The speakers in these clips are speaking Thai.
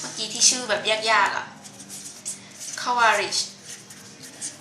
เมื่อกี้ที่ชื่อแบบยากๆอะคาวาริช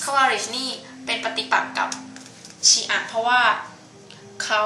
คาวาริชนี่เป็นปฏิปักษ์กับชีอะเพราะว่าเขา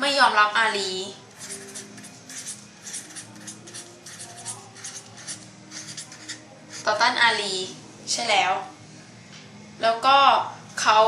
ไม่ยอมรับอาลี ต่อต้านอาลี ใช่แล้ว แล้วก็เขา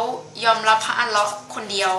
ยอมรับพระอัลเลาะห์คนเดียว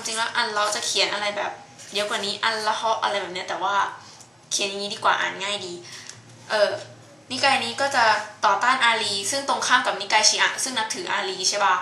ความจริงแล้วอัลเลาะจะเขียนอะไรแบบเยอะกว่านี้อัลละฮ์อะไรแบบเนี้ยแต่ว่าเขียนอย่างนี้ดีกว่าอ่านง่ายดี เออนิกายนี้ก็จะต่อต้านอาลี ซึ่งตรงข้ามกับนิกายชีอะซึ่งนับถืออาลีใช่ป่ะ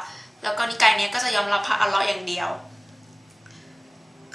แล้วก็นิกายเนี้ยก็จะยอมรับพระอัลเลาะห์อย่างเดียว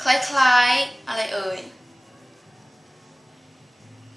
คล้ายๆอะไรเอ่ย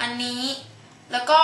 อันนี้แล้วก็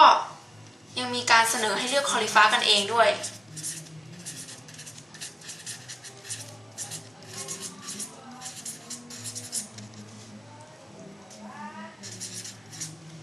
ยังมีการเสนอให้เลือกคอลิฟ้ากันเองด้วย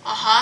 อ๋อฮะ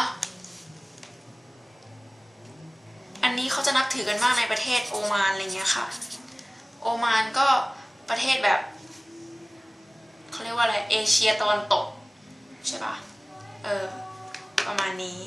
อันนี้เขาจะนับถือกันมากในประเทศโอมานอะไรเงี้ยค่ะ โอมานก็ประเทศแบบเขาเรียกว่าอะไรเอเชียตะวันตกใช่ปะเออประมาณนี้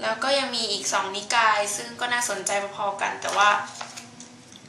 แล้วก็ยังมีอีกสองนิกายซึ่งก็น่าสนใจพอๆกัน แต่ว่า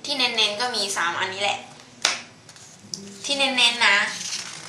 ที่เน้นๆก็มีสามอันนี้แหละ ที่เน้นๆนะ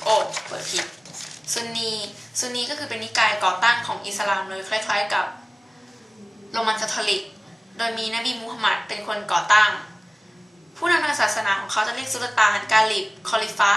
โอดเปิดผิดซุนนี ซุนนีก็คือเป็นนิกายก่อตั้งของอิสลามเลยคล้าย ๆ กับโรมันคาทอลิก โดยมีนบีมุฮัมมัดเป็นคนก่อตั้ง ผู้นำทางศาสนาของเขาจะเรียกสุลต่านกาลิบคอลิฟะ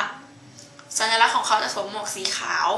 สัญลักษณ์ของเขาจะสวมหมวกสีขาว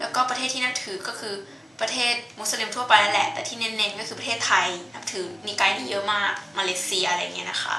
แล้วก็ประเทศที่นับถือก็คือประเทศมุสลิมทั่วไปนั่นแหละ แต่ที่เน้นๆก็คือประเทศไทยนับถือนิกายนี้เยอะมาก มาเลเซียอะไรเงี้ยนะคะ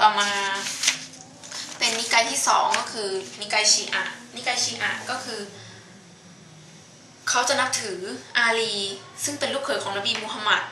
ต่อมา เป็นนิกายที่สองก็คือนิกายชีอะนิกายชีอะก็คือเขาจะนับถืออาลี ซึ่งเป็นลูกเขยของนบีมูฮัมมัด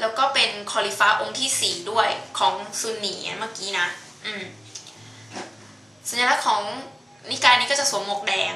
แล้วก็เป็นคอลิฟ้าองค์ที่สี่ด้วยของซุนนีเมื่อกี้นะ อืมสัญลักษณ์ของนิกายนี้ก็จะสวมหมวกแดง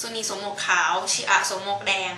ซุนนีสวมหมวกขาวชีอะสวมหมวกแดง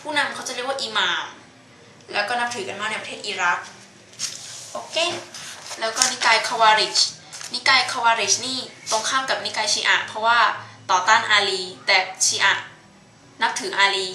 ผู้นำเขาจะเรียกว่าอิหม่าม แล้วก็นับถือกันมากในประเทศอิรัก โอเค แล้วก็นิกายคาวาริช นิกายคาวาริชนี่ตรงข้ามกับนิกายชีอะเพราะว่าต่อต้านอาลี แต่ชีอะนับถืออาลี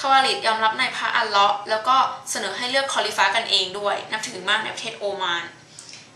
คาวาริชยอมรับในพระอัลเลาะห์แล้วก็เสนอให้เลือกคอลิฟ้ากันเองด้วย นับถือมากในประเทศโอมาน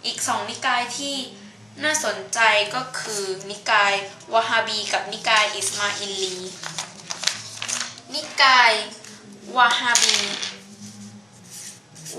อีกสองนิกายที่น่าสนใจก็คือนิกายวะฮาบีกับนิกายอิสมาอิลี นิกายวะฮาบี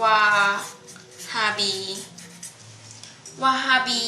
วะฮาบี วะฮาบี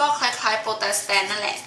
ก็คล้ายๆโปรเตสแตนต์นั่นแหละ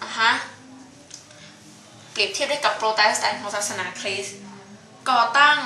อะฮะ เปรียบเทียบได้กับโปรเตสแตนต์ของศาสนาคริสต์ ก่อตั้ง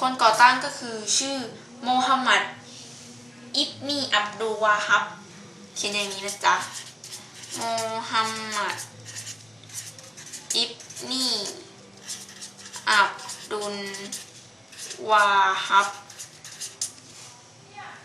คนก่อตั้งก็คือชื่อโมฮัมหมัด อิบนีอับดุลวาฮับ เขียนอย่างนี้นะจ๊ะ โมฮัมหมัด อิบนีอับ ดุลวาฮับ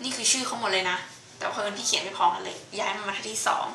นี่คือชื่อเขาหมดเลยนะ แต่เพิ่นพี่เขียนไม่พอกันเลย ย้ายมามาที่สอง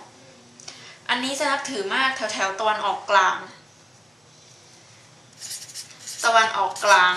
อันนี้จะนับถือมากแถวแถวตะวันออกกลาง ตะวันออกกลาง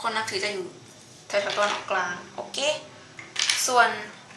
คนนับถือจะอยู่แถวๆตะวันออกกลาง โอเค ส่วน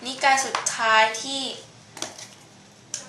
นิกายสุดท้ายที่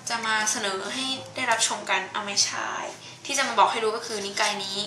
จะมาเสนอให้ได้รับชมกันเอาไม่ใช่ ที่จะมาบอกให้รู้ก็คือนิกายนี้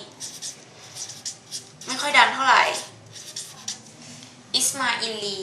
ไม่ค่อยดังเท่าไหร่อิสมาอิลี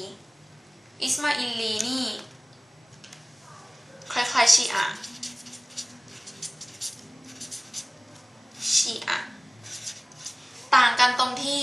อิสมาอิลีนี่ คล้ายๆชีอะชีอะต่างกันตรงที่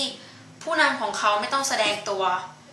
ผู้นำของเขาไม่ต้องแสดงตัว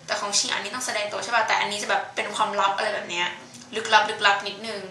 แต่ของชีอะนี่ต้องแสดงตัวใช่ป่ะแต่อันนี้จะแบบเป็นความลับอะไรแบบเนี้ยลึกลับลึกลับนิดนึง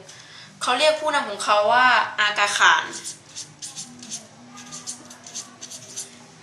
เขาเรียกผู้นำของเขาว่าอากาขาน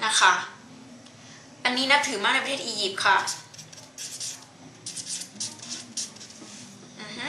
นะคะ อันนี้นับถือมากในประเทศอียิปต์ค่ะอือฮึ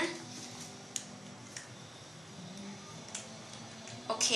โอเค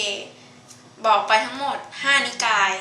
บอกไปทั้งหมด 5 นิกาย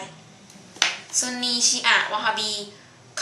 ซุนนีชีอะวะฮาบี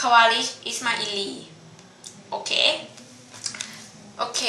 คาวาริช อิสมาอิลี โอเค โอเค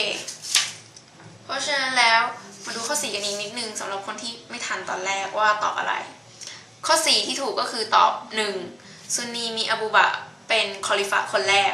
เพราะฉะนั้นแล้วมาดูข้อสี่กันอีกนิดนึงสำหรับคนที่ไม่ทันตอนแรกว่าตอบอะไร ข้อ 4 ที่ถูกก็คือตอบ 1. ซุนนีมีอบูบะเป็นคอลิฟะคนแรก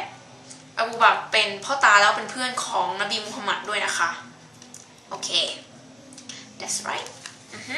อบูบะเป็นพ่อตาแล้วเป็นเพื่อนของนบีมุฮัมมัดด้วยนะคะ โอเค that's right อือฮึ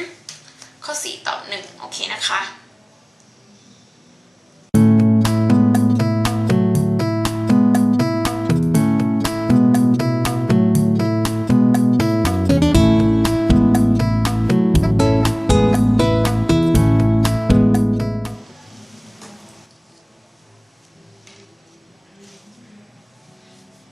ข้อ 4 ตอบ 1 โอเคนะคะ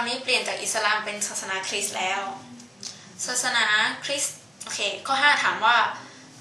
5คราวนี้เปลี่ยนจากอิสลามเป็นศาสนาคริสต์แล้ว ศาสนาคริสต์โอเคข้อ5ถามว่า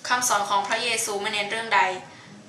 คำสอนของพระเยซูไม่เน้นเรื่องใด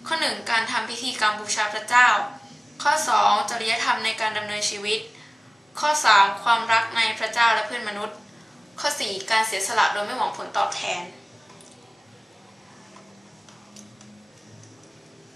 ข้อ 1 การทำพิธีกรรมบูชาพระเจ้า ข้อ 2 จริยธรรมในการดำเนินชีวิต ข้อ 3 ความรักในพระเจ้าและเพื่อนมนุษย์ ข้อ 4 การเสียสละโดยไม่หวังผลตอบแทน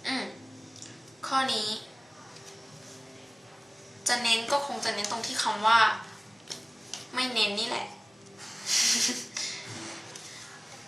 อืมข้อนี้ จะเน้นก็คงจะเน้นตรงที่คำว่า ไม่เน้นนี่แหละ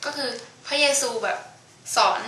ก็คือพระเยซูแบบสอน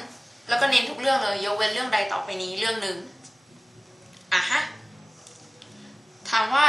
แล้วก็เน้นทุกเรื่องเลย ยกเว้นเรื่องใดต่อไปนี้เรื่องหนึ่งอะฮะถามว่า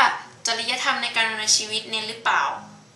จริยธรรมในการดำเนินชีวิตเน้นหรือเปล่า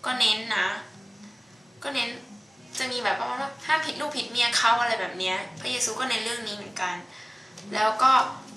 ก็เน้นนะ ก็เน้นจะมีแบบประมาณว่าห้ามผิดลูกผิดเมียเขาอะไรแบบเนี้ยพระเยซูก็เน้นเรื่องนี้เหมือนกัน แล้วก็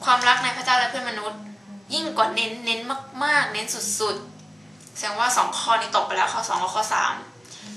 ความรักในพระเจ้าและเพื่อนมนุษย์ ยิ่งกว่าเน้นเน้นมาก ๆ เน้นสุดๆแสดงว่าสองข้อนี้ตกไปแล้วข้อสองกับข้อสาม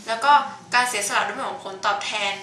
แล้วก็การเสียสละด้วยไม่หวังผลตอบแทน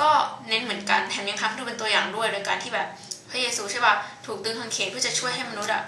ก็เน้นเหมือนกันแถมยังทำให้ดูเป็นตัวอย่างด้วยโดยการที่แบบพระเยซูใช่ป่ะถูกตึงทางเขนเพื่อจะช่วยให้มนุษย์อะ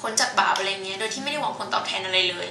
พ้นจากบาปอะไรเงี้ยโดยที่ไม่ได้หวังผลตอบแทนอะไรเลย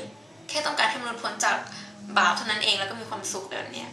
แค่ต้องการให้มนุษย์พ้นจากบาปเท่านั้นเองแล้วก็มีความสุขแบบเนี้ย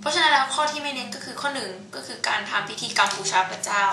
เพราะฉะนั้นแล้วข้อที่ไม่เน้นก็คือข้อหนึ่งก็คือการทำพิธีกรรมบูชาพระเจ้า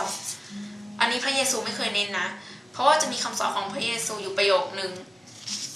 อันนี้พระเยซูไม่เคยเน้นนะ เพราะว่าจะมีคำสอนของพระเยซูอยู่ประโยคหนึ่ง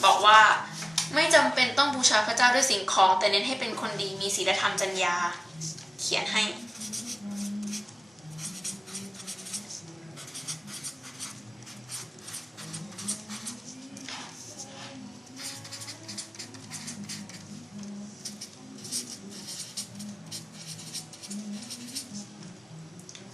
บอกว่าไม่จำเป็นต้องบูชาพระเจ้าด้วยสิ่งของ แต่เน้นให้เป็นคนดีมีศีลธรรมจรรยา เขียนให้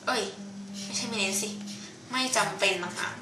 เอ้ย ไม่ใช่ไม่เน้นสิ ไม่จำเป็นต่างหาก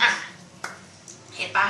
อะ เห็นปะ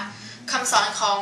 คำสอน ของ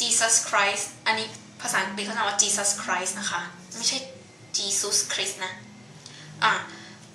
Jesus Christ อันนี้ภาษาอังกฤษเขาเรียกว่า Jesus Christ นะคะ ไม่ใช่ Jesus Christ นะ อะ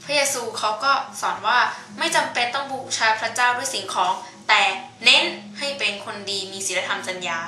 พระเยซูเขาก็สอนว่าไม่จำเป็นต้องบูชาพระเจ้าด้วยสิ่งของ แต่เน้นให้เป็นคนดีมีศีลธรรมจรรยา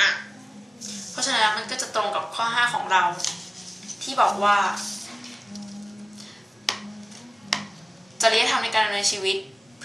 อะเพราะฉะนั้นมันก็จะตรงกับข้อ 5 ของเรา ที่บอกว่าจริยธรรมในการดำเนินชีวิต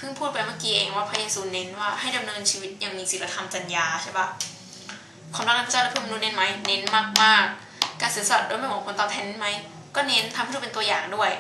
พิ่งพูดไปเมื่อกี้เองว่าพระเยซูเน้นว่าให้ดำเนินชีวิตอย่างมีศีลธรรมจรรยาใช่ปะความรักในพระเจ้าและเพื่มนุษย์เน้นไหมเน้นมากๆ การเสียสละโดยไม่หวังผลตอบแทนเน้นไหมก็เน้นทำให้ดูเป็นตัวอย่างด้วย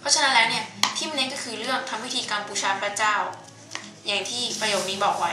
เพราะฉะนั้นแล้วเนี่ยที่มันเน้นก็คือเรื่องทำพิธีกรรบูชาพระเจ้า อย่างที่ประโยคนี้บอกไว้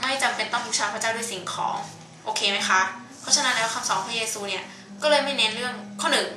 ไม่จำเป็นต้องบูชาพระเจ้าด้วยสิ่งของโอเคไหมคะ เพราะฉะนั้นแล้วคำสอนพระเยซูเนี่ยก็เลยไม่เน้นเรื่องข้อหนึ่ง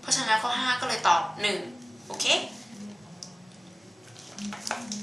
เพราะฉะนั้นข้อห้าก็เลยตอบหนึ่งโอเค Thank you.